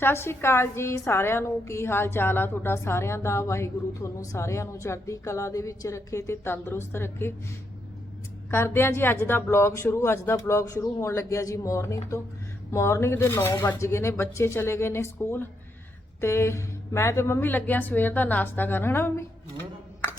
ਸਤਿ ਸ਼੍ਰੀ ਅਕਾਲ ਜੀ ਸਾਰਿਆਂ ਨੂੰ, ਕੀ ਹਾਲ ਚਾਲ ਆ ਤੁਹਾਡਾ ਸਾਰਿਆਂ ਦਾ? ਵਾਹਿਗੁਰੂ ਤੁਹਾਨੂੰ ਸਾਰਿਆਂ ਨੂੰ ਚੜ੍ਹਦੀ ਕਲਾ ਦੇ ਵਿੱਚ ਰੱਖੇ ਤੇ ਤੰਦਰੁਸਤ ਰੱਖੇ। ਕਰਦੇ ਆ ਜੀ ਅੱਜ ਦਾ ਬਲੌਗ ਸ਼ੁਰੂ, ਅੱਜ ਦਾ ਬਲੌਗ ਸ਼ੁਰੂ ਹੋਣ ਲੱਗਿਆ ਜੀ ਮਾਰਨਿੰਗ ਤੋਂ। ਮਾਰਨਿੰਗ ਦੇ 9 ਵੱਜ ਗਏ ਨੇ, ਬੱਚੇ ਚਲੇ ਗਏ ਨੇ ਸਕੂਲ। ਤੇ ਮੈਂ ਤੇ ਮੰਮੀ ਲੱਗਿਆ ਸਵੇਰ ਦਾ ਨਾਸ਼ਤਾ ਕਰਨ, ਹਨਾ ਮੰਮੀ?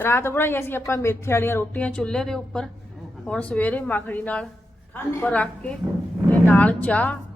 ਰਾਤ ਬਣਾਈਆਂ ਸੀ ਆਪਾਂ ਮੇਥੇ ਵਾਲੀਆਂ ਰੋਟੀਆਂ ਚੁੱਲ੍ਹੇ ਦੇ ਉੱਪਰ। ਹੁਣ ਸਵੇਰੇ ਮੱਖਣੀ ਨਾਲ ਉੱਪਰ ਰੱਖ ਕੇ ਤੇ ਨਾਲ ਚਾਹ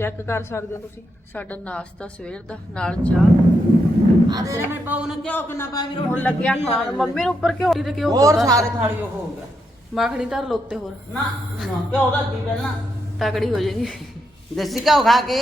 ਚੈੱਕ ਕਰ ਸਕਦੇ ਹੋ ਤੁਸੀਂ। ਸਾਡਾ ਨਾਸ਼ਤਾ ਸਵੇਰ ਦਾ ਨਾਲ ਚਾਹ। ਆ ਦੇ ਮੈਂ ਪਾਉ ਨਾ ਕਿਉਂ ਕਿੰਨਾ ਪਾ ਵੀ ਹੁਣ ਰੋਟੀ ਲੱਗਿਆ ਖਾਣ। ਮੰਮੀ ਨੂੰ ਉੱਪਰ ਘਿਓ। ਤੇ ਘਿਓ ਹੋਰ। ਸਾਰੇ ਥਾਲੀ ਉਹ ਹੋ ਗਿਆ ਮੱਖਣੀ ਧਰ ਲੋਤੇ ਹੋਰ। ਨਾ ਨਾ ਕਿਉਂ ਦਾ ਕੀ ਪਹਿਲਾਂ। ਤਕੜੀ ਹੋ ਜਾਏਗੀ। ਦੇਸੀ ਘਿਓ ਖਾ ਕੇ।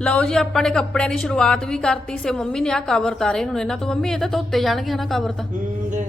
ਲਓ ਜੀ ਆਪਾਂ ਨੇ ਕੱਪੜਿਆਂ ਦੀ ਸ਼ੁਰੂਆਤ ਵੀ ਕਰਤੀ ਸੇ। ਮੰਮੀ ਨੇ ਆ ਕਵਰ ਤਾਰੇ ਹੁਣ ਇਹਨਾਂ ਤੋਂ। ਮੰਮੀ ਇਹ ਤਾਂ ਧੋਤੇ ਜਾਣਗੇ ਹਨਾ ਕਵਰ ਤਾਂ। ਹੂੰ ਦੇ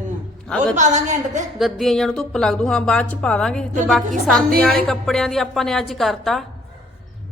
ਉਹ ਪਾ ਦਾਂਗੇ ਐਂਡ ਤੇ। ਗੱਦੀਆਂ ਨੂੰ ਧੁੱਪ ਲੱਗ ਦੂ। ਹਾਂ ਬਾਅਦ ਚ ਪਾ ਦਾਂਗੇ। ਤੇ ਬਾਕੀ ਸਰਦੀਆਂ ਵਾਲੇ ਕੱਪੜਿਆਂ ਦੀ ਆਪਾਂ ਨੇ ਅੱਜ ਕਰਤਾ।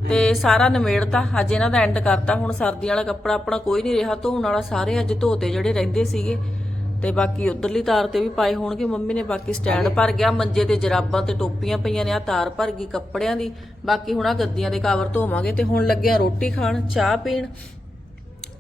ਤੇ ਸਾਰਾ ਨਿਮੇੜਤਾ ਅੱਜ ਇਹਨਾਂ ਦਾ ਐਂਡ ਕਰਤਾ। ਹੁਣ ਸਰਦੀਆਂ ਵਾਲਾ ਕੱਪੜਾ ਆਪਣਾ ਕੋਈ ਨਹੀਂ ਰਿਹਾ। ਧੋਣ ਵਾਲਾ ਸਾਰੇ ਅੱਜ ਧੋਤੇ ਜਿਹੜੇ ਰਹਿੰਦੇ ਸੀਗੇ। ਤੇ ਬਾਕੀ ਉਧਰਲੀ ਤਾਰ ਤੇ ਵੀ ਪਾਏ ਹੋਣਗੇ। ਮੰਮੀ ਨੇ ਬਾਕੀ ਸਟੈਂਡ ਭਰ ਗਿਆ। ਮੰਜੇ ਤੇ ਜਰਾਬਾਂ ਤੇ ਟੋਪੀਆਂ ਪਈਆਂ ਨੇ। ਆ ਤਾਰ ਭਰ ਗਈ ਕੱਪੜਿਆਂ ਦੀ। ਬਾਕੀ ਹੁਣ ਆ ਗੱਦੀਆਂ ਦੇ ਕਵਰ ਧੋਵਾਂਗੇ। ਤੇ ਹੁਣ ਲੱਗਿਆ ਰੋਟੀ ਖਾਣ ਚਾਹ ਪੀਣ।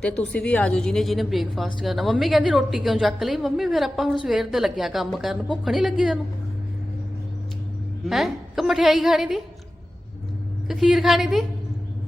ਤੇ ਤੁਸੀਂ ਵੀ ਆਜੋ ਜਿਹਨੇ ਜਿਹਨੇ ਬ੍ਰੇਕਫਾਸਟ ਕਰਨਾ। ਮੰਮੀ ਕਹਿੰਦੀ ਰੋਟੀ ਕਿਉਂ ਚੱਕ ਲਈ? ਮੰਮੀ ਫਿਰ ਆਪਾਂ ਹੁਣ ਸਵੇਰ ਦੇ ਲੱਗਿਆ ਕੰਮ ਕਰਨ। ਭੁੱਖ ਨਹੀਂ ਲੱਗੀ ਤੈਨੂੰ? ਹੈ। ਕਿ ਮਠਿਆਈ ਖਾਣੀ ਦੀ? ਕਿ ਖੀਰ ਖਾਣੀ ਦੀ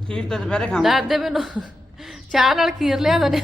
ਖੀਰ ਤਾਂ ਦੁਪਹਿਰੇ ਖਾਵਾਂ ਦੱਸ ਦੇ ਮੈਨੂੰ। ਚਾਹ ਨਾਲ ਖੀਰ ਲਿਆ ਦਨੇ।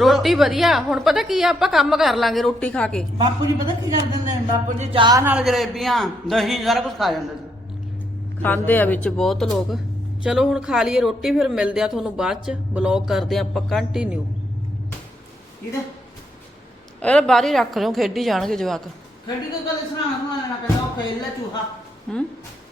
ਰੋਟੀ ਵਧੀਆ। ਹੁਣ ਪਤਾ ਕੀ ਆ ਆਪਾਂ ਕੰਮ ਕਰ ਲਾਂਗੇ ਰੋਟੀ ਖਾ ਕੇ। ਬਾਪੂ ਜੀ ਪਤਾ ਕੀ ਕਰ ਦਿੰਦੇ ਨੇ? ਬਾਪੂ ਜੀ ਚਾਹ ਨਾਲ ਜਲੇਬੀਆਂ ਦਹੀਂ ਸਾਰਾ ਕੁਝ ਖਾ ਜਾਂਦੇ ਸੀ ਖਾਂਦੇ ਆ ਵਿੱਚ ਬਹੁਤ ਲੋਕ। ਚਲੋ ਹੁਣ ਖਾ ਲਈਏ ਰੋਟੀ ਫਿਰ ਮਿਲਦੇ ਆ ਤੁਹਾਨੂੰ ਬਾਅਦ ਚ। ਬਲੌਗ ਕਰਦੇ ਆ ਆਪਾਂ ਕੰਟੀਨਿਊ ਇਹਦੇ ਇਹ ਬਾਹਰ ਹੀ ਰੱਖ ਲਿਓ ਖੇਡੀ ਜਾਣਗੇ ਜਵਾਕ। ਖੱਡੀ ਤੋਂ ਕਦੇ ਸਰਾਣਾ ਸਮਾਣਾ ਲੈਣਾ ਪੈਂਦਾ ਉਹ ਖੇਲ ਲੈ ਚੂਹਾ। ਹੂੰ?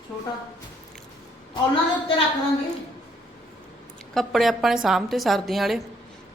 ਛੋਟਾ। ਉਹਨਾਂ ਦੇ ਉੱਤੇ ਰੱਖ ਦਾਂਗੇ। ਕੱਪੜੇ ਆਪਾਂ ਨੇ ਸਾਹਮਣੇ ਸਰਦੀਆਂ ਵਾਲੇ।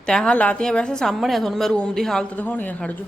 ਤੈਹਾਂ ਲਾਤੀਆਂ ਵੈਸੇ ਸਾਹਮਣੇ ਆ ਤੁਹਾਨੂੰ ਮੈਂ ਰੂਮ ਦੀ ਹਾਲਤ ਦਿਖਾਉਣੀ ਆ ਖੜ ਜੋ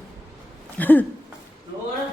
ਹੋਰ?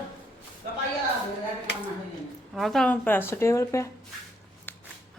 ਕਪਾਈਆ ਲਾ ਦੇ ਲੈ ਕੇ ਹੈ ਆਹ ਤਾਂ ਪੈਸ ਟੇਬਲ ਪਿਆ।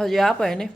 ਹਜੇ ਆ ਪਏ ਨੇ।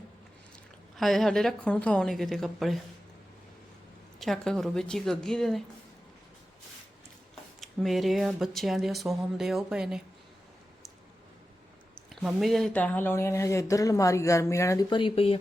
ਹਾਏ ਸਾਡੇ ਰੱਖਣ ਨੂੰ ਥਾਂ ਨਹੀਂ ਕਿਤੇ ਕੱਪੜੇ। ਚੈੱਕ ਕਰੋ ਵਿੱਚ ਹੀ ਗੱਗੀ ਦੇ ਨੇ। ਮੇਰੇ ਆ ਬੱਚਿਆਂ ਦੇ ਆ ਸੋਹਮ ਦੇ ਆ, ਉਹ ਪਏ ਨੇ। ਮੰਮੀ ਦੇ ਤੈਹਾਂ ਲਾਉਣੀਆਂ ਨੇ, ਹਜੇ ਇੱਧਰ ਅਲਮਾਰੀ ਗਰਮੀ ਵਾਲਿਆਂ ਦੀ ਭਰੀ ਪਈ ਆ।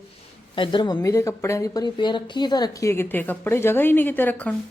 ਇੱਧਰ ਮੰਮੀ ਦੇ ਕੱਪੜਿਆਂ ਦੀ ਭਰੀ ਪਈ ਆ। ਰੱਖੀਏ ਤਾਂ ਰੱਖੀਏ ਕਿੱਥੇ? ਕੱਪੜੇ ਜਗ੍ਹਾ ਹੀ ਨਹੀਂ ਕਿਤੇ ਰੱਖਣ। ਨੂੰ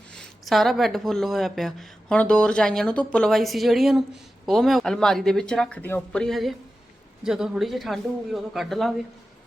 ਸਾਰਾ ਬੈੱਡ ਫੁੱਲ ਹੋਇਆ ਪਿਆ। ਹੁਣ ਦੋ ਰਜਾਈਆਂ ਨੂੰ ਧੁੱਪ ਲਵਾਈ ਸੀ ਜਿਹੜੀਆਂ ਨੂੰ, ਉਹ ਮੈਂ ਅਲਮਾਰੀ ਦੇ ਵਿੱਚ ਰੱਖਦੀ ਆ ਉੱਪਰ ਹੀ ਹਜੇ। ਜਦੋਂ ਥੋੜੀ ਜਿਹੀ ਠੰਡ ਹੋਊਗੀ, ਉਦੋਂ ਕੱਢ ਲਾਂਗੇ।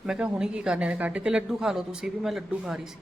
ਮੈਂ ਕਿਹਾ, ਹੁਣੇ ਕੀ ਕਰਨੇ ਨੇ? ਕੱਢ ਕੇ ਲੱਡੂ ਖਾ ਲਓ ਤੁਸੀਂ ਵੀ, ਮੈਂ ਲੱਡੂ ਖਾ ਰਹੀ ਸੀ।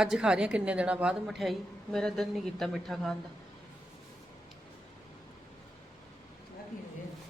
ਅੱਜ ਖਾ ਰਹੀ ਹਾਂ ਕਿੰਨੇ ਦਿਨਾਂ ਬਾਅਦ ਮਠਿਆਈ। ਮੇਰਾ ਦਿਲ ਨਹੀਂ ਕੀਤਾ ਮਿੱਠਾ ਖਾਣ ਦਾ।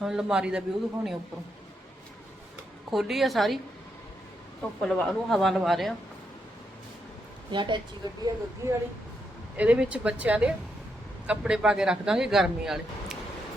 ਹੁਣ ਅਲਮਾਰੀ ਦਾ ਵਿਊ ਦਿਖਾਉਣੀ ਉੱਪਰੋਂ। ਖੋਲੀ ਆ ਸਾਰੀ। ਧੁੱਪ ਲਵਾ ਨੂੰ ਹਵਾ ਲਵਾ ਰਿਆ ਜਾਂ ਟੈਚੀ ਗੱਡੀ ਆ ਗੱਗੀ ਵਾਲੀ। ਇਹਦੇ ਵਿੱਚ ਬੱਚਿਆਂ ਦੇ ਕੱਪੜੇ ਪਾ ਕੇ ਰੱਖ ਦਾਂਗੇ, ਗਰਮੀ ਵਾਲੇ।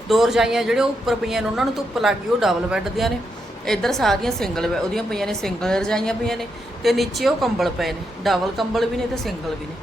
ਦੋ ਰਜਾਈਆਂ ਜਿਹੜੇ ਉੱਪਰ ਪਈਆਂ ਨੇ, ਉਹਨਾਂ ਨੂੰ ਧੁੱਪ ਲੱਗ ਗਈ, ਉਹ ਡਬਲ ਬੈੱਡ ਦੀਆਂ ਨੇ। ਇੱਧਰ ਸਾਰੀਆਂ ਸਿੰਗਲ ਉਹਦੀਆਂ ਪਈਆਂ ਨੇ ਸਿੰਗਲ ਰਜਾਈਆਂ ਪਈਆਂ ਨੇ। ਤੇ ਨੀਚੇ ਉਹ ਕੰਬਲ ਪਏ ਨੇ। ਡਬਲ ਕੰਬਲ ਵੀ ਨੇ ਤੇ ਸਿੰਗਲ ਵੀ ਨੇ।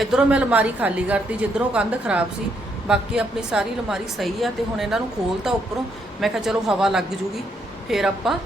ਇਧਰੋਂ ਮੈਂ ਅਲਮਾਰੀ ਖਾਲੀ ਕਰਤੀ, ਜਿੱਧਰੋਂ ਕੰਧ ਖਰਾਬ ਸੀ। ਬਾਕੀ ਆਪਣੀ ਸਾਰੀ ਅਲਮਾਰੀ ਸਹੀ ਆ ਤੇ ਹੁਣ ਇਹਨਾਂ ਨੂੰ ਖੋਲਤਾ ਉੱਪਰੋਂ। ਮੈਂ ਕਿਹਾ ਚਲੋ ਹਵਾ ਲੱਗ ਜੂਗੀ, ਫੇਰ ਆਪਾਂ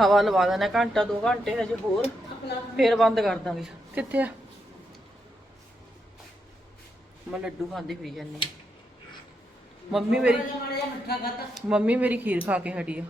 ਹਵਾ ਲਵਾ ਦੇਣਾ ਘੰਟਾ, ਦੋ ਘੰਟੇ ਹਜੇ ਹੋਰ, ਫੇਰ ਬੰਦ ਕਰ ਦਾਂਗੇ। ਕਿੱਥੇ ਆ? ਮੈਂ ਲੱਡੂ ਖਾਂਦੀ ਫਿਰੀ ਜਾਂਦੀ ਮੰਮੀ ਮੇਰੀ ਮੰਮੀ ਮੇਰੀ ਖੀਰ ਖਾ ਕੇ ਹਟੀ ਆ।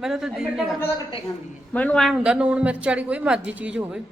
ਮੇਰਾ ਤਾਂ ਦਿਲ ਨਹੀਂ ਮੈਨੂੰ ਐ ਹੁੰਦਾ ਨੂਣ ਮਿਰਚ ਵਾਲੀ ਕੋਈ ਮਰਜ਼ੀ ਚੀਜ਼ ਹੋਵੇ,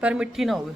ਪਰ ਮਿੱਠੀ ਨਾ ਹੋਵੇ।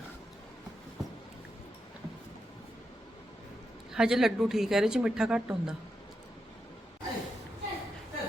ਹਜੇ ਲੱਡੂ ਠੀਕ ਹੈ ਇਹਦੇ ਚ ਮਿੱਠਾ ਘੱਟ ਹੁੰਦਾ।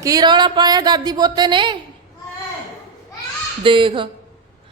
ਕੀ ਰੌਲਾ ਪਾਇਆ ਦਾਦੀ ਪੋਤੇ ਨੇ? ਦੇਖ,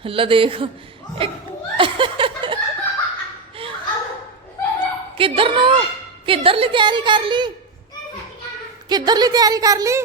ਲੈ ਦੇਖ। ਕਿੱਧਰ ਨੂੰ? ਕਿੱਧਰਲੀ ਤਿਆਰੀ ਕਰ ਲਈ? ਕਿੱਧਰਲੀ ਤਿਆਰੀ ਕਰ ਲਈ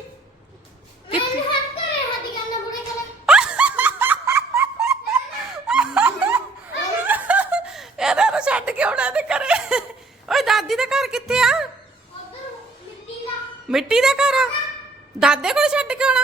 ਕਿੱਥੇ ਇਹਨਾਂ ਨੂੰ ਛੱਡ ਕੇ ਆਉਣਾ ਤੇ ਕਰੇ ਓਏ ਦਾਦੀ ਦਾ ਘਰ ਕਿੱਥੇ ਆ? ਮਿੱਟੀ ਦਾ ਘਰ ਆ? ਦਾਦੇ ਕੋਲ ਛੱਡ ਕੇ ਆਉਣਾ?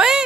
ਓਏ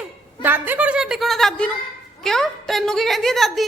ਦਾਦੇ ਕੋਲ ਛੱਡ ਕੇ ਆਉਣਾ ਦਾਦੀ ਨੂੰ? ਕਿਉਂ? ਤੈਨੂੰ ਕੀ ਕਹਿੰਦੀ ਹੈ ਦਾਦੀ?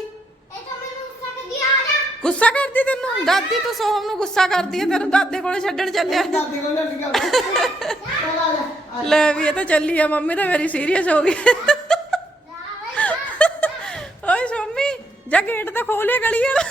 ਗੁੱਸਾ ਕਰਦੀ ਤੈਨੂੰ? ਦਾਦੀ ਤੂੰ ਸੋਹਮ ਨੂੰ ਗੁੱਸਾ ਕਰਦੀ ਹੈ ਤੈਨੂੰ ਦਾਦੇ ਕੋਲ ਛੱਡਣ ਚੱਲਿਆ। ਦਾਦੀ ਕੋਲ ਆ ਲੈ ਵੀ ਇਹ ਤਾਂ ਚੱਲੀ ਆ ਮੰਮੀ ਤਾਂ ਮੇਰੀ ਸੀਰੀਅਸ ਹੋ ਗਈ। ਓਏ ਸ਼ੋਮੀ ਜਾ ਗੇਟ ਤਾਂ ਖੋਲਿਆ ਗਲੀ ਵਾਲਾ।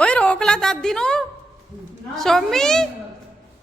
ਓਏ ਰੋਕ ਲੈ ਦਾਦੀ ਨੂੰ। ਸ਼ੋਮੀ,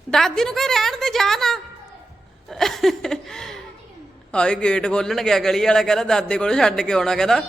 ਦਾਦੀ ਨੂੰ ਕਹੇ ਰਹਿਣ ਦੇ, ਜਾ ਨਾ। ਹਾਏ, ਗੇਟ ਖੋਲਣ ਗਿਆ, ਗਲੀ ਵਾਲਾ ਕਹਿੰਦਾ, ਦਾਦੇ ਕੋਲ ਛੱਡ ਕੇ ਆਉਣਾ, ਕਹਿੰਦਾ।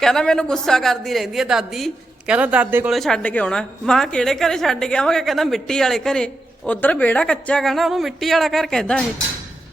ਕਹਿੰਦਾ, ਮੈਨੂੰ ਗੁੱਸਾ ਕਰਦੀ ਰਹਿੰਦੀ ਹੈ ਦਾਦੀ। ਕਹਿੰਦਾ, ਦਾਦੇ ਕੋਲੇ ਛੱਡ ਕੇ ਆਉਣਾ। ਮਾਂ ਕਿਹੜੇ ਘਰੇ ਛੱਡ ਕੇ ਆਵਾਂਗੇ? ਕਹਿੰਦਾ, ਮਿੱਟੀ ਵਾਲੇ ਘਰੇ। ਉਧਰ ਬੇੜਾ ਕੱਚਾ ਗਾ ਉਹਨੂੰ ਮਿੱਟੀ ਵਾਲਾ ਘਰ ਕਹਿੰਦਾ ਇਹ।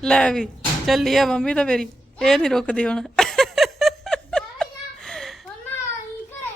ਲੈ ਵੀ, ਚੱਲੀ ਆ ਮੰਮੀ ਤਾਂ ਮੇਰੀ। ਇਹ ਨਹੀਂ ਰੁਕਦੀ ਹੁਣ ਮੰਮਾ ਹੀ ਕਰੇ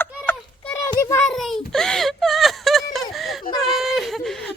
ਕਰੇ ਕਰੇ ਦੀ ਮਾਰ ਰਹੀ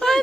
ਓਏ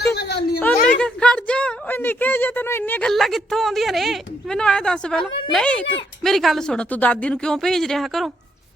ਨਿਕਾ ਜਾ ਓਏ ਨਿਕਾ ਖੜ ਜਾ। ਓਏ ਨਿਕੇ ਜੇ ਤੈਨੂੰ ਇੰਨੀਆਂ ਗੱਲਾਂ ਕਿੱਥੋਂ ਆਉਂਦੀਆਂ ਨੇ? ਮੈਨੂੰ ਐ ਦੱਸ ਪਹਿਲਾਂ। ਨਹੀਂ ਤੂੰ ਮੇਰੀ ਗੱਲ ਸੁਣ ਤੂੰ ਦਾਦੀ ਨੂੰ ਕਿਉਂ ਭੇਜ ਰਿਹਾ ਘਰੋਂ?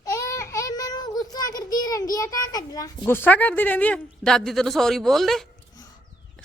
ਇਹ ਇਹ ਮੈਨੂੰ ਗੁੱਸਾ ਕਰਦੀ ਰਹਿੰਦੀ ਹੈ ਤਾਂ ਕੱਢਣਾ ਗੁੱਸਾ ਕਰਦੀ ਰਹਿੰਦੀ ਹੈ ਦਾਦੀ ਤੈਨੂੰ ਸੌਰੀ ਬੋਲ ਦੇ।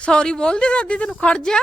ਸੌਰੀ ਬੋਲ ਦੇ ਦਾਦੀ ਤੈਨੂੰ ਖੜ ਜਾ।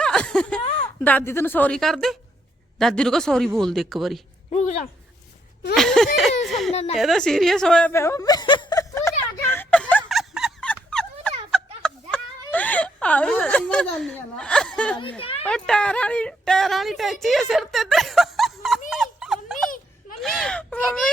ਦਾਦੀ ਤੈਨੂੰ ਸੌਰੀ ਕਰ ਦੇ। ਦਾਦੀ ਨੂੰ ਕਹ ਸੌਰੀ ਬੋਲ ਦੇ ਇੱਕ ਵਾਰੀ। ਰੁਕ ਜਾ। ਮੈਂ ਨਹੀਂ ਸਮਝਣਾ ਇਹ ਤਾਂ ਸੀਰੀਅਸ ਹੋਇਆ ਪਿਆ ਮੰਮੀ ਤੂੰ ਜਾ ਜਾ ਤੂੰ ਜਾ ਪੱਕਾ ਜਾ ਆ ਵੀ ਮੈਂ ਜਾਂਦੀ ਆ ਨਾ ਉਹ ਟਾਇਰ ਵਾਲੀ ਟਾਇਰ ਵਾਲੀ ਟੈਚੀ ਹੈ ਸਿਰ ਤੇ ਤੇ। ਮੰਮੀ ਮੰਮੀ ਮੰਮੀ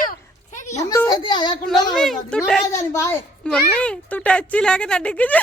ਛੇੜੀ ਮੰਮੀ। ਸੇਦੀ ਆਇਆ ਕੁੱਲਾ ਮੰਮੀ, ਨਾ ਤੂੰ ਮੈਂ ਟੈ- ਜਾਣੀ ਬਾਏ ਮੰਮੀ ਤੂੰ ਟੈਚੀ ਲੈ ਕੇ ਨਾ ਡਿੱਗ ਜਾ।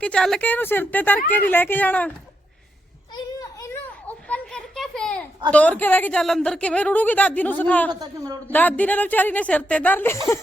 ਕਿ ਚੱਲ ਕੇ ਇਹਨੂੰ ਸਿਰ ਤੇ ਧਰ ਕੇ ਨਹੀਂ ਲੈ ਕੇ ਜਾਣਾ? ਇਹਨੂੰ ਇਹਨੂੰ ਓਪਨ ਕਰਕੇ ਫੇਰ। ਤੋੜ ਕੇ ਲੈ ਕੇ ਚੱਲ ਅੰਦਰ ਕਿਵੇਂ ਰੁੜੂਗੀ ਦਾਦੀ ਨੂੰ ਸਿਖਾ। ਪਤਾ ਕਿ ਦਾਦੀ ਨੇ ਤਾਂ ਵਿਚਾਰੀ ਨੇ ਸਿਰ ਤੇ ਧਰ ਲਿਆ।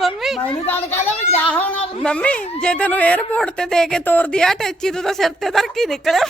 ਮੰਮੀ। ਮੈਨੂੰ ਗੱਲ ਕਹਿੰਦਾ ਵੀ ਜਾ ਹੁਣ ਮੰਮੀ ਜੇ ਤੈਨੂੰ 에어ਪੋਰਟ ਤੇ ਦੇ ਕੇ ਤੋਰਦੀ ਆ ਟੈਚੀ ਤੂੰ ਤਾਂ ਸਿਰ ਤੇ ਧਰ ਕੇ ਨਿਕਲਿਆ।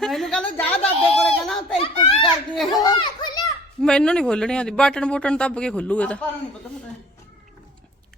ਮੈਨੂੰ ਕਹਿੰਦਾ ਜਾ ਦਾਦੇ ਕੋਲੇ ਕਹਿੰਦਾ ਤੇ ਇੱਥੇ ਕੀ ਕਰਦੀ ਹੈ ਖੋਲਿਆ ਮੈਨੂੰ ਨਹੀਂ ਖੋਲਣੀ ਆਦੀ ਬਟਨ ਬਟਨ ਦੱਬ ਕੇ ਖੁੱਲੂ ਇਹ ਤਾਂ ਪਰ ਨਹੀਂ ਪਤਾ ਮੈਨੂੰ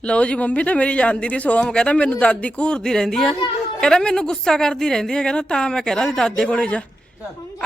ਲਓ ਜੀ ਮੰਮੀ ਤਾਂ ਮੇਰੀ ਜਾਂਦੀ ਦੀ ਸੋਮ ਕਹਿੰਦਾ ਮੈਨੂੰ ਦਾਦੀ ਘੂਰਦੀ ਰਹਿੰਦੀ ਆ। ਕਹਿੰਦਾ ਮੈਨੂੰ ਗੁੱਸਾ ਕਰਦੀ ਰਹਿੰਦੀ ਆ ਕਹਿੰਦਾ ਤਾਂ ਮੈਂ ਕਹਿੰਦਾ ਸੀ ਦਾਦੇ ਕੋਲੇ ਜਾ।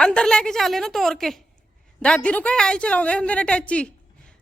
ਅੰਦਰ ਲੈ ਕੇ ਚੱਲ ਇਹਨੂੰ ਤੋੜ ਕੇ। ਦਾਦੀ ਨੂੰ ਕਹੇ ਆਈ ਚਲਾਉਂਦੇ ਹੁੰਦੇ ਨੇ ਟੈਚੀ।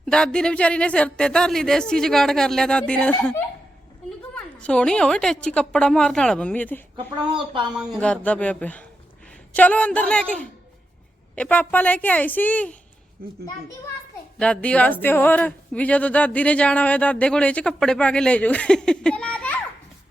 ਦਾਦੀ ਨੇ ਵਿਚਾਰੀ ਨੇ ਸਿਰ ਤੇ ਧਰ ਲਈ ਦੇਸੀ ਜਗਾੜ ਕਰ ਲਿਆ ਦਾਦੀ ਨੇ। ਸੋਹਣੀ ਹੋਵੇ ਟੈਚੀ ਕੱਪੜਾ ਮਾਰਨ ਵਾਲਾ ਮੰਮੀ ਇਹਦੇ। ਕੱਪੜਾ ਹੋਰ ਪਾਵਾਂਗੇ। ਗਰਦਾ ਪਿਆ ਪਿਆ। ਚਲੋ ਅੰਦਰ ਲੈ ਕੇ। ਇਹ ਪਾਪਾ ਲੈ ਕੇ ਆਏ ਸੀ। ਦਾਦੀ ਵਾਸਤੇ ਦਾਦੀ ਵਾਸਤੇ ਹੋਰ ਵੀ ਜਦੋਂ ਦਾਦੀ ਨੇ ਜਾਣਾ ਹੋਇਆ ਦਾਦੇ ਕੋਲੇ ਇਹ ਚ ਕੱਪੜੇ ਪਾ ਕੇ ਲੈ ਜਾਊਗੀ ਚਲਾ ਜਾ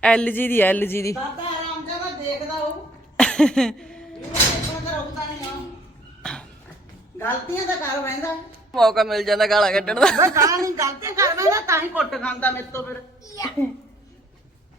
ਐਲਜੀ ਦੀ ਐਲਜੀ ਦੀ। ਦਾਦਾ ਆਰਾਮ ਜਿਹਾ ਦੇਖਦਾ ਉਹ। ਆਪਣਾ ਤਾਂ ਰੁਕਦਾ ਨਹੀਂ ਆ ਗਲਤੀਆਂ ਤਾਂ ਕਰ ਬੈਂਦਾ ਮੌਕਾ ਮਿਲ ਜਾਂਦਾ ਗਾਲਾਂ ਕੱਢਣ ਦਾ। ਮੈਂ ਗਾਲਾਂ ਨਹੀਂ ਗਲਤੀਆਂ ਕਰ ਬੈਂਦਾ ਤਾਂ ਹੀ ਕੁੱਟ ਖਾਂਦਾ ਮੇਰੇ ਤੋਂ ਫਿਰ।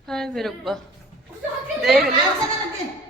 ਹਾਏ ਮੇਰੇ ਰੱਬਾ ਦੇਖ ਲਿਓ। ਨਾ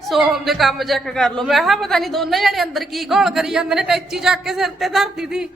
ਸੋਹਮ ਦੇ ਕੰਮ ਚੈੱਕ ਕਰ ਲਓ। ਮੈਂ ਕਿਹਾ ਪਤਾ ਨਹੀਂ ਦੋਨੇ ਜਣੇ ਅੰਦਰ ਕੀ ਘੋਲ ਕਰੀ ਜਾਂਦੇ ਨੇ ਟੈਚੀ ਚੱਕ ਕੇ ਸਿਰ ਤੇ ਧਰਤੀ ਦੀ।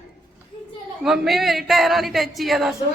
ਮੰਮੀ ਮੇਰੀ ਟਾਇਰ ਵਾਲੀ ਟੈਚੀ ਆ ਦੱਸ। ਹੂੰ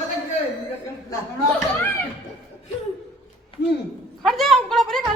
ਖੜ ਜਾ ਉਂਗਲਾਂ ਪਰੇ ਕਰ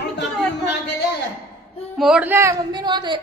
ਮੋੜ ਲਿਆ ਮੰਮੀ ਨੂੰ ਆ ਦੇ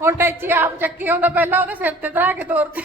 ਹੁਣ ਟੈਚੀ ਆਪ ਚੱਕੀ ਆਉਂਦਾ ਪਹਿਲਾਂ ਉਹਦੇ ਸਿਰ ਤੇ ਧਰਾ ਕੇ ਤੋਰਤੀ।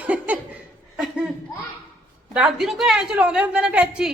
ਦਾਦੀ ਨੂੰ ਕਿਹਾ ਚਲਾਉਂਦੇ ਹੁੰਦੇ ਨੇ ਟੈਚੀ?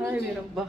ਹਾਏ ਮੇਰੇ ਰੱਬਾ।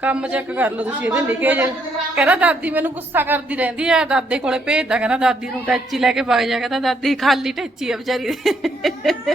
ਕੰਮ ਚੈੱਕ ਕਰ ਲਓ ਤੁਸੀਂ ਇਹਦੇ ਲਿਖੇ ਜੇ ਕਹਿੰਦਾ ਦਾਦੀ ਮੈਨੂੰ ਗੁੱਸਾ ਕਰਦੀ ਰਹਿੰਦੀ ਆ ਦਾਦੇ ਕੋਲੇ ਭੇਜਦਾ ਕਹਿੰਦਾ ਦਾਦੀ ਨੂੰ ਟੈਚੀ ਲੈ ਕੇ ਵਗ ਜਾ ਕਹਿੰਦਾ ਦਾਦੀ ਖਾਲੀ ਟੈਚੀ ਆ ਵਿਚਾਰੀ। ਦੀ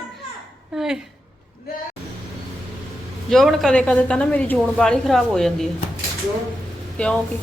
ਹਾਏ। ਜੋਬਨ ਕਦੇ ਕਦੇ ਤਾਂ ਨਾ ਮੇਰੀ ਜੂਨ ਬਾਲੀ ਖਰਾਬ ਹੋ ਜਾਂਦੀ ਹੈ। ਕਿਉਂਕਿ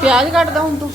ਪਿਆਜ਼ ਕੱਟਦਾ ਹੁਣ ਤੂੰ।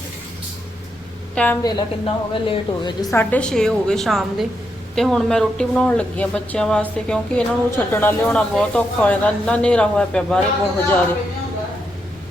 ਟਾਈਮ ਦੇ ਲੈ ਕਿੰਨਾ ਹੋ ਗਿਆ ਲੇਟ ਹੋ ਗਿਆ। ਜੀ 6:30 ਹੋ ਗਏ ਸ਼ਾਮ ਦੇ ਤੇ ਹੁਣ ਮੈਂ ਰੋਟੀ ਬਣਾਉਣ ਲੱਗੀ ਆ ਬੱਚਿਆਂ ਵਾਸਤੇ ਕਿਉਂਕਿ ਇਹਨਾਂ ਨੂੰ ਛੱਡਣਾ ਲਿਆਉਣਾ ਬਹੁਤ ਔਖਾ ਹੋ ਜਾਂਦਾ। ਇੰਨਾ ਹਨੇਰਾ ਹੋਇਆ ਪਿਆ ਬਾਹਰੇ ਬਹੁਤ ਜ਼ਿਆਦਾ।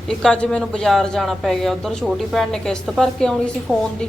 ਇੱਕ ਅੱਜ ਮੈਨੂੰ ਬਾਜ਼ਾਰ ਜਾਣਾ ਪੈ ਗਿਆ। ਉਧਰ ਛੋਟੀ ਭੈਣ ਨੇ ਕਿਸ਼ਤ ਭਰ ਕੇ ਆਉਣੀ ਸੀ ਫੋਨ ਦੀ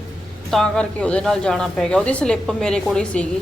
ਤਾਂ ਕਰਕੇ ਉਹਦੇ ਨਾਲ ਜਾਣਾ ਪੈ ਗਿਆ। ਉਹਦੀ ਸਲਿੱਪ ਮੇਰੇ ਕੋਲ ਹੀ ਸੀਗੀ।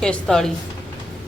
ਕਿਸ਼ਤ ਵਾਲੀ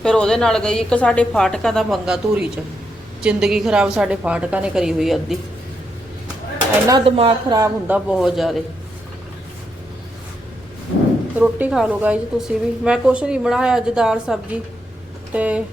ਫਿਰ ਉਹਦੇ ਨਾਲ ਗਈ ਇੱਕ ਸਾਡੇ ਫਾਟਕਾਂ ਦਾ ਬੰਗਾ ਧੂਰੀ ਚ। ਜ਼ਿੰਦਗੀ ਖਰਾਬ ਸਾਡੇ ਫਾਟਕਾਂ ਨੇ ਕਰੀ ਹੋਈ ਅੱਧੀ। ਇੰਨਾ ਦਿਮਾਗ ਖਰਾਬ ਹੁੰਦਾ ਬਹੁਤ ਜ਼ਿਆਦਾ। ਰੋਟੀ ਖਾ ਲਓ ਗਾਇਜ਼ ਤੁਸੀਂ ਵੀ। ਮੈਂ ਕੁਛ ਨਹੀਂ ਬਣਾਇਆ ਅੱਜ ਦਾਲ, ਸਬਜ਼ੀ ਤੇ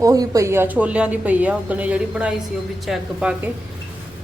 ਉਹੀ ਪਈ ਆ, ਛੋਲਿਆਂ ਦੀ ਪਈ ਆ। ਉਦੋਂ ਜਿਹੜੀ ਬਣਾਈ ਸੀ ਉਹ ਵਿੱਚ ਐਗ ਪਾ ਕੇ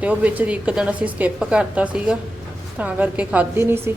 ਤੇ ਉਹ ਵਿੱਚ ਦੀ ਇੱਕ ਦਿਨ ਅਸੀਂ ਸਕਿਪ ਕਰਤਾ ਸੀਗਾ। ਤਾਂ ਕਰਕੇ ਖਾਧੀ ਨਹੀਂ ਸੀ।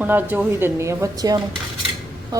ਹੁਣ ਅੱਜ ਉਹੀ ਦਿੰਨੀ ਆ ਬੱਚਿਆਂ ਨੂੰ।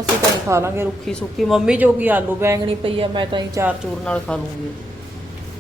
ਅਸੀਂ ਤਾਂ ਨਹੀਂ ਖਾ ਲਾਂਗੇ ਰੁੱਖੀ ਸੁੱਕੀ। ਮੰਮੀ ਜੋਗੀ ਆਲੂ ਬੈਂਗਣੀ ਪਈ ਆ ਮੈਂ ਤਾਂ ਹੀ ਚਾਰ ਚੂਰ ਨਾਲ ਖਾ ਲੂੰਗੀ।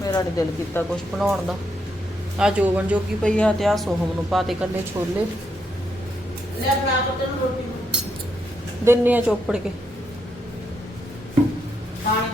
ਮੇਰਾ ਨਹੀਂ ਦਿਲ ਕੀਤਾ ਕੁਝ ਬਣਾਉਣ ਦਾ। ਆ ਜੋਬਨ ਜੋਗੀ ਪਈ ਆ ਤੇ ਆ ਸੋਹਮ ਨੂੰ ਪਾ ਤੇ ਕੱਲੇ ਛੋਲੇ। ਲੈ ਫੜਾ ਪੁੱਤ ਨੂੰ ਰੋਟੀ ਦਿੰਨੀ ਆ ਚੋਪੜ ਕੇ। ਖਾਣ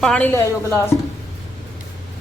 ਪਾਣੀ ਲੈ ਜਾਓ ਗਲਾਸ।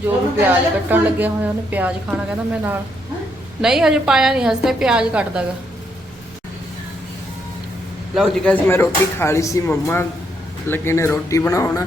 ਜੋ ਵੀ ਪਿਆਜ਼ ਕੱਟਣ ਲੱਗਿਆ ਹੋਇਆ ਉਹਨੇ ਪਿਆਜ਼ ਖਾਣਾ ਕਹਿੰਦਾ ਮੈਂ ਨਾਲ। ਨਹੀਂ ਹਜੇ ਪਾਇਆ ਨਹੀਂ ਹਜੇ ਤਾਂ ਪਿਆਜ਼ ਕੱਟਦਾਗਾ। ਲਓ ਜੀ ਗਾਇਸ ਮੈਂ ਰੋਟੀ ਖਾ ਲਈ ਸੀ ਮੰਮਾ ਲੱਗੇ ਨੇ ਰੋਟੀ ਬਣਾਉਣ।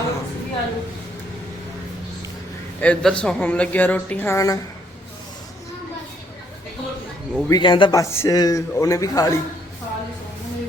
ਤੁਸੀਂ ਵੀ ਆ ਜਾਓ। ਇੱਧਰ ਸੋਹਮ ਲੱਗਿਆ ਰੋਟੀ ਖਾਣ। ਉਹ ਵੀ ਕਹਿੰਦਾ ਬਸ ਉਹਨੇ ਵੀ ਖਾ ਲਈ। ਮੇਰੀ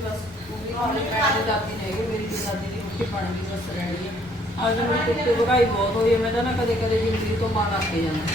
ਅੱਜ ਮੈਨੂੰ ਕੁੱਤੇ ਭਗਾਈ ਬਹੁਤ ਹੋਈ ਮੈਂ ਤਾਂ ਨਾ ਕਦੇ ਕਦੇ ਜ਼ਿੰਦਗੀ ਤੋਂ ਮਨ ਅੱਕ ਜਾਂਦਾ।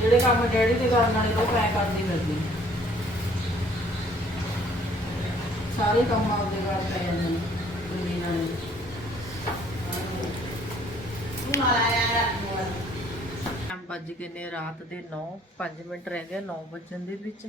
ਜਿਹੜੇ ਕੰਮ ਡੈਡੀ ਦੇ ਕਰਨ ਵਾਲੇ ਉਹ ਮੈਂ ਕਰਦੀ ਫਿਰਦੀ। ਸਾਰੇ ਕੰਮ ਆਪਦੇ ਘਰ ਪੈ ਜਾਂਦੇ ਨੇ, ਕੁੜੀ ਨਾਲ। ਟਾਈਮ ਵੱਜ ਗਏ ਨੇ ਰਾਤ ਦੇ 9 5 ਮਿੰਟ ਰਹਿ ਗਏ 9 ਵਜਣ ਦੇ ਵਿੱਚ।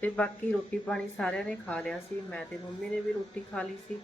ਤੇ ਬਾਕੀ ਰੋਟੀ ਪਾਣੀ ਸਾਰਿਆਂ ਨੇ ਖਾ ਲਿਆ ਸੀ, ਮੈਂ ਤੇ ਮੰਮੀ ਨੇ ਵੀ ਰੋਟੀ ਖਾ ਲਈ ਸੀ।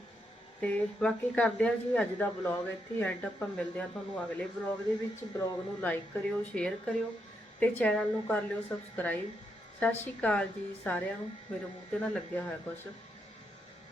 ਤੇ ਬਾਕੀ ਕਰਦੇ ਆ ਜੀ ਅੱਜ ਦਾ ਬਲੌਗ ਇੱਥੇ ਐਂਡ ਆਪਾਂ ਮਿਲਦੇ ਆ ਤੁਹਾਨੂੰ ਅਗਲੇ ਬਲੌਗ ਦੇ ਵਿੱਚ। ਬਲੌਗ ਨੂੰ ਲਾਈਕ ਕਰਿਓ ਸ਼ੇਅਰ ਕਰਿਓ ਤੇ ਚੈਨਲ ਨੂੰ ਕਰ ਲਿਓ ਸਬਸਕ੍ਰਾਈਬ ਸਤਿ ਸ਼੍ਰੀ ਅਕਾਲ ਜੀ ਸਾਰਿਆਂ ਨੂੰ, ਮੇਰੇ ਮੂੰਹ ਤੇ ਨਾ ਲੱਗਿਆ ਹੋਇਆ ਕੁਛ।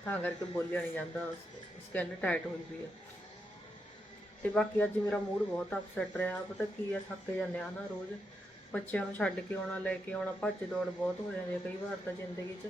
ਤਾਂ ਕਰਕੇ ਬੋਲਿਆ ਨਹੀਂ ਜਾਂਦਾ ਸਕਿਨ ਟਾਈਟ ਹੋਈ ਪਈ ਆ। ਤੇ ਬਾਕੀ ਅੱਜ ਮੇਰਾ ਮੂਡ ਬਹੁਤ ਅਪਸੈਟ ਰਿਹਾ, ਪਤਾ ਕੀ ਆ, ਥੱਕ ਜਾਂਦੇ ਆ ਨਾ ਰੋਜ਼। ਬੱਚਿਆਂ ਨੂੰ ਛੱਡ ਕੇ ਆਉਣਾ, ਲੈ ਕੇ ਆਉਣਾ, ਭੱਜ ਦੌੜ ਬਹੁਤ ਹੋ ਜਾਂਦੀ ਹੈ ਕਈ ਵਾਰ ਤਾਂ ਜ਼ਿੰਦਗੀ 'ਚ।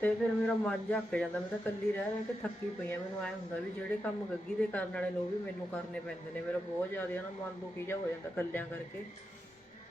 ਤੇ ਫਿਰ ਮੇਰਾ ਮਨ ਝੱਕ ਜਾਂਦਾ, ਮੈਂ ਤਾਂ ਇਕੱਲੀ ਰਹਿ ਰਹਿ ਕੇ ਥੱਕੀ ਪਈ ਆ। ਮੈਨੂੰ ਐ ਹੁੰਦਾ ਵੀ ਜਿਹੜੇ ਕੰਮ ਗੱਗੀ ਦੇ ਕਰਨ ਵਾਲੇ ਨੇ, ਉਹ ਵੀ ਮੈਨੂੰ ਕਰਨੇ ਪੈਂਦੇ ਨੇ। ਮੇਰਾ ਬਹੁਤ ਜ਼ਿਆਦਾ ਨਾ ਮਨ ਦੁਖੀ ਜਿਹਾ ਹੋ ਜਾਂਦਾ ਇਕੱਲਿਆਂ ਕਰਕੇ।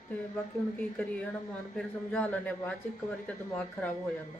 ਤੇ ਬਾਕੀ ਹੁਣ ਕੀ ਕਰੀਏ ਨਾ ਮਨ ਫਿਰ ਸਮਝਾ ਲੈਂਦੇ ਆ, ਬਾਅਦ 'ਚ ਇੱਕ ਵਾਰੀ ਤਾਂ ਦਿਮਾਗ ਖਰਾਬ ਹੋ ਜਾਂਦਾ।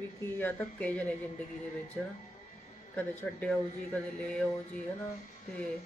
ਵੀ ਕੀ ਆ, ਧੱਕੇ ਜਿਹੇ ਨੇ ਜ਼ਿੰਦਗੀ ਦੇ ਵਿੱਚ। ਨਾ ਕਦੇ ਛੱਡਿਆਓ ਜੀ, ਕਦੇ ਲੈ ਆਓ ਜੀ, ਹਨਾ? ਤੇ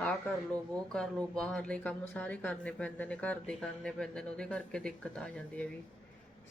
ਆਹ ਕਰ ਲੋ ਉਹ ਕਰ ਲੋ ਬਾਹਰਲੇ ਕੰਮ ਸਾਰੇ ਕਰਨੇ ਪੈਂਦੇ ਨੇ, ਘਰ ਦੇ ਕਰਨੇ ਪੈਂਦੇ ਨੇ, ਉਹਦੇ ਕਰਕੇ ਦਿੱਕਤ ਆ ਜਾਂਦੀ ਹੈ ਵੀ।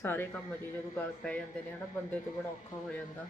ਸਾਰੇ ਕੰਮ ਜੇ ਜਦੋਂ ਗੱਲ ਪੈ ਜਾਂਦੇ ਨੇ, ਹਨਾ? ਬੰਦੇ ਤੋਂ ਬੜਾ ਔਖਾ ਹੋ ਜਾਂਦਾ।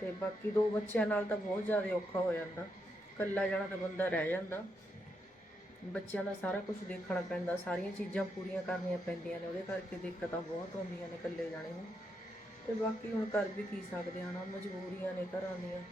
ਤੇ ਬਾਕੀ ਦੋ ਬੱਚਿਆਂ ਨਾਲ ਤਾਂ ਬਹੁਤ ਜ਼ਿਆਦਾ ਔਖਾ ਹੋ ਜਾਂਦਾ। ਇਕੱਲਾ ਜਾਣਾ ਤਾਂ ਬੰਦਾ ਰਹਿ ਜਾਂਦਾ। ਬੱਚਿਆਂ ਦਾ ਸਾਰਾ ਕੁਝ ਦੇਖਣਾ ਪੈਂਦਾ, ਸਾਰੀਆਂ ਚੀਜ਼ਾਂ ਪੂਰੀਆਂ ਕਰਨੀਆਂ ਪੈਂਦੀਆਂ ਨੇ, ਉਹਦੇ ਕਰਕੇ ਦਿੱਕਤਾਂ ਬਹੁਤ ਆਉਂਦੀਆਂ ਨੇ ਇਕੱਲੇ ਜਾਣੇ ਨੂੰ। ਤੇ ਬਾਕੀ ਹੁਣ ਕਰ ਵੀ ਕੀ ਸਕਦੇ ਹਾਂ ਨਾ ਮਜਬੂਰੀਆਂ ਨੇ ਘਰਾਂ ਦੀਆਂ।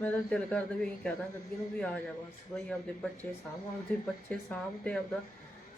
ਮੈਂ ਤਾਂ ਦਿਲ ਕਰਦਾ ਵੀ ਇਹੀ ਕਹਦਾ ਗੱਗੀ ਨੂੰ ਵੀ ਆ ਜਾ ਬਸ ਬਈ ਆਪਦੇ ਬੱਚੇ ਸਾਂਭ, ਆਪਦੇ ਬੱਚੇ ਸਾਂਭ ਤੇ ਆਪਦਾ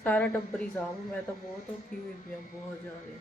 ਸਾਰਾ ਟੱਬਰ ਹੀ ਸਾਂਭ। ਮੈਂ ਤਾਂ ਬਹੁਤ ਔਖੀ ਹੋਈ ਪਈ ਹਾਂ ਬਹੁਤ ਜ਼ਿਆਦਾ।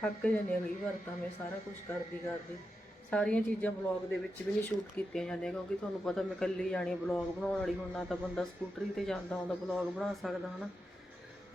ਥੱਕ ਜਾਂਦੀ ਹਾਂ ਕਈ ਵਾਰ ਤਾਂ ਮੈਂ ਸਾਰਾ ਕੁਝ ਕਰਦੀ ਕਰਦੀ। ਸਾਰੀਆਂ ਚੀਜ਼ਾਂ ਬਲੌਗ ਦੇ ਵਿੱਚ ਵੀ ਨਹੀਂ ਸ਼ੂਟ ਕੀਤੀਆਂ ਜਾਂਦੀਆਂ, ਕਿਉਂਕਿ ਤੁਹਾਨੂੰ ਪਤਾ ਮੈਂ ਇਕੱਲੀ ਜਾਣੀ ਬਲੌਗ ਬਣਾਉਣ ਵਾਲੀ, ਹੁਣ ਨਾ ਤਾਂ ਬੰਦਾ ਸਕੂਟਰੀ ਤੇ ਜਾਂਦਾ ਹੁੰਦਾ ਬਲੌਗ ਬਣਾ ਸਕਦਾ ਹਨਾ।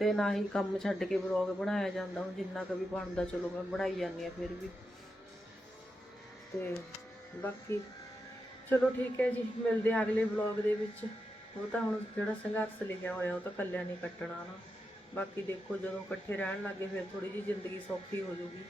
ਤੇ ਨਾ ਹੀ ਕੰਮ ਛੱਡ ਕੇ ਬਲੌਗ ਬਣਾਇਆ ਜਾਂਦਾ, ਹੁਣ ਜਿੰਨਾ ਕੁ ਵੀ ਬਣਦਾ, ਚਲੋ ਮੈਂ ਬਣਾਈ ਜਾਂਦੀ ਆ ਫਿਰ ਵੀ। ਤੇ ਬਾਕੀ ਚਲੋ ਠੀਕ ਹੈ ਜੀ, ਮਿਲਦੇ ਆ ਅਗਲੇ ਵਲੌਗ ਦੇ ਵਿੱਚ। ਉਹ ਤਾਂ ਹੁਣ ਜਿਹੜਾ ਸੰਘਰਸ਼ ਲਿਖਿਆ ਹੋਇਆ, ਉਹ ਤਾਂ ਕੱਲਿਆਂ ਨਹੀਂ ਕੱਟਣਾ ਨਾ। ਬਾਕੀ ਦੇਖੋ, ਜਦੋਂ ਇਕੱਠੇ ਰਹਿਣ ਲੱਗੇ, ਫਿਰ ਥੋੜੀ ਜੀ ਜ਼ਿੰਦਗੀ ਸੌਖੀ ਹੋ ਜਾਊਗੀ।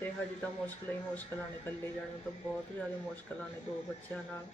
ਤੇ ਹਜੇ ਤਾਂ ਮੁਸ਼ਕਲਾਂ ਹੀ ਮੁਸ਼ਕਲਾਂ ਨੇ, ਇਕੱਲੇ ਜਾਣੇ ਤਾਂ ਬਹੁਤ ਜ਼ਿਆਦਾ ਮੁਸ਼ਕਲਾਂ ਨੇ, ਦੋ ਬੱਚਿਆਂ ਨਾਲ।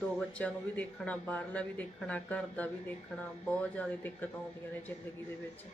ਦੋ ਬੱਚਿਆਂ ਨੂੰ ਵੀ ਦੇਖਣਾ, ਬਾਹਰਲਾ ਵੀ ਦੇਖਣਾ, ਘਰ ਦਾ ਵੀ ਦੇਖਣਾ, ਬਹੁਤ ਜ਼ਿਆਦਾ ਦਿੱਕਤ ਆਉਂਦੀਆਂ ਨੇ ਜ਼ਿੰਦਗੀ ਦੇ ਵਿੱਚ।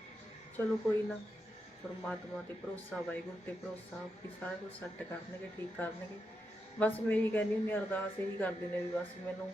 ਚਲੋ ਕੋਈ ਨਾ, ਪਰਮਾਤਮਾ ਤੇ ਭਰੋਸਾ, ਵਾਹਿਗੁਰੂ ਤੇ ਭਰੋਸਾ ਕਿ ਸਾਰਾ ਕੁਝ ਸੈੱਟ ਕਰਨਗੇ, ਠੀਕ ਕਰਨਗੇ। ਬਸ ਮੈਂ ਇਹੀ ਕਹਿੰਦੀ ਹੁੰਦੀ ਅਰਦਾਸ ਇਹੀ ਕਰਦੇ ਨੇ ਵੀ ਬਸ ਮੈਨੂੰ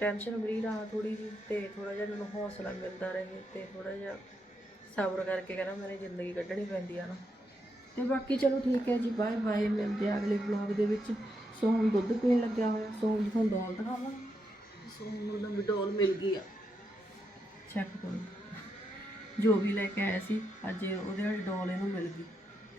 ਟੈਨਸ਼ਨ ਫਰੀ ਰਹਾ ਥੋੜੀ ਜੀ ਤੇ ਥੋੜਾ ਜਿਹਾ ਮੈਨੂੰ ਹੌਸਲਾ ਮਿਲਦਾ ਰਹੇ ਤੇ ਥੋੜਾ ਜਿਹਾ ਸਬਰ ਕਰਕੇ ਕਹਿੰਦਾ, ਮੇਰੀ ਜ਼ਿੰਦਗੀ ਕੱਢਣੀ ਪੈਂਦੀ ਆ ਨਾ। ਤੇ ਬਾਕੀ ਚਲੋ ਠੀਕ ਹੈ ਜੀ ਬਾਏ ਬਾਏ ਮਿਲਦੇ ਆ ਅਗਲੇ ਵਲੌਗ ਦੇ ਵਿੱਚ। ਸੋ ਹੁਣ ਦੁੱਧ ਪੀਣ ਲੱਗਿਆ ਹੋਇਆ ਸੋ ਹੁਣ ਤੁਹਾਨੂੰ ਡੋਲ ਦਿਖਾਵਾਂ। ਸੋ ਹੁਣ ਨਵੀਂ ਡੋਲ ਮਿਲ ਗਈ ਆ। ਚੈੱਕ ਕਰੋ। ਜੋ ਵੀ ਲੈ ਕੇ ਆਇਆ ਸੀ ਅੱਜ ਉਹਦੇ ਵਾਲੀ ਡੋਲ ਇਹਨੂੰ ਮਿਲ ਗਈ।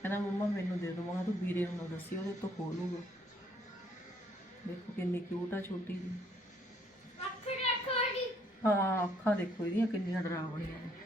ਕਹਿੰਦਾ ਮੰਮਾ ਮੈਨੂੰ ਦੇ ਦਿਓ ਮੈਂ ਤੂੰ ਵੀਰੇ ਨੂੰ ਨਾ ਦੱਸੀ ਉਹਦੇ ਤੋਂ ਖੋਲੂਗਾ ਦੇਖੋ ਕਿੰਨੀ ਕਿਊਟ ਆ ਛੋਟੀ ਜੀ ਹਾਂ ਅੱਖਾਂ ਦੇਖੋ ਇਹਦੀਆਂ ਕਿੰਨੀਆਂ ਡਰਾਵਣੀਆਂ ਨੇ।